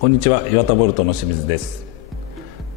こんにちは岩田ボルトの清水です。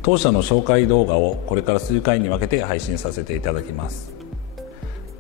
当社の紹介動画をこれから数回に分けて配信させていただきます。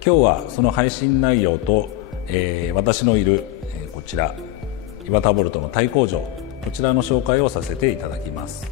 今日はその配信内容と、えー、私のいる、えー、こちら岩田ボルトの太工場こちらの紹介をさせていただきます。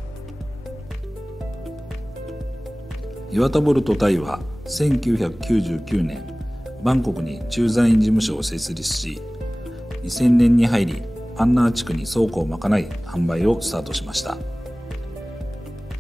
岩田ボルトタイは1999年バンコクに駐在員事務所を設立し2000年に入りパンナー地区に倉庫をまかない販売をスタートしました。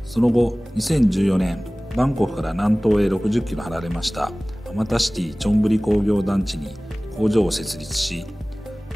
その後2014年バンコクから南東へ60キロ離れましたアマタシティチョンブリ工業団地に工場を設立し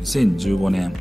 2015年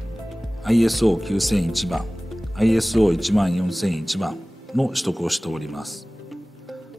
ISO9001 番 ISO14001 番の取得をしております。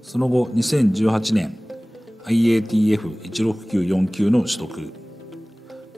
その後2018年 IATF16949 の取得。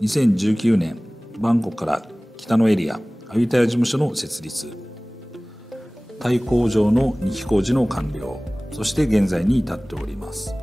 2019年バンコクから北のエリアアユタヤ事務所の設立。タイ工場の2期工事の完了。そして現在に至っております。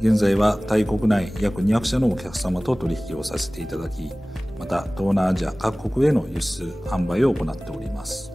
現在はタイ国内約200社のお客様と取引をさせていただきまた東南アジア各国への輸出販売を行っております。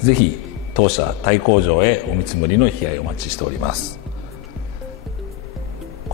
ぜひ当社タイ工場へお見積もりの引き合お待ちしております。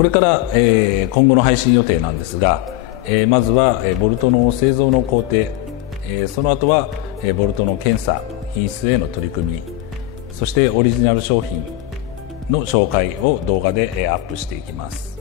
これから、えー、今後の配信予定なんですが、えー、まずは、えー、ボルトの製造の工程、えー、その後は、えー、ボルトの検査品質への取り組みそしてオリジナル商品の紹介を動画で、えー、アップしていきます。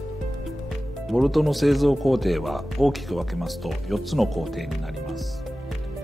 ボルトの製造工程は大きく分けますと4つの工程になります。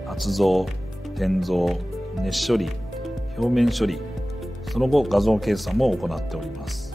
圧造転造熱処理表面処理その後画像計算も行っております。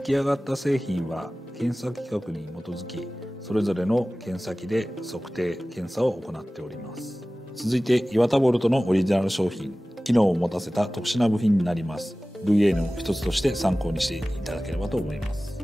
出来上がった製品は検査規格に基づきそれぞれの検査機で測定検査を行っております。続いて岩田ボルトのオリジナル商品。機能を持たせた特殊な部品になります。VA の一つとして参考にしていただければと思います。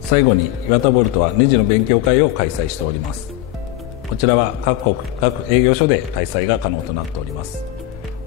最後に岩田ボルトはネジの勉強会を開催しております。こちらは各国各営業所で開催が可能となっております。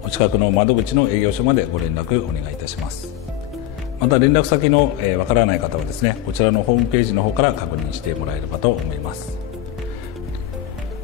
お近くの窓口の営業所までご連絡お願いいたします。また連絡先のわ、えー、からない方はですねこちらのホームページの方から確認してもらえればと思います。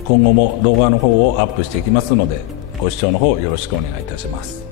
今後も動画の方をアップしていきますのでご視聴の方よろしくお願いいたします。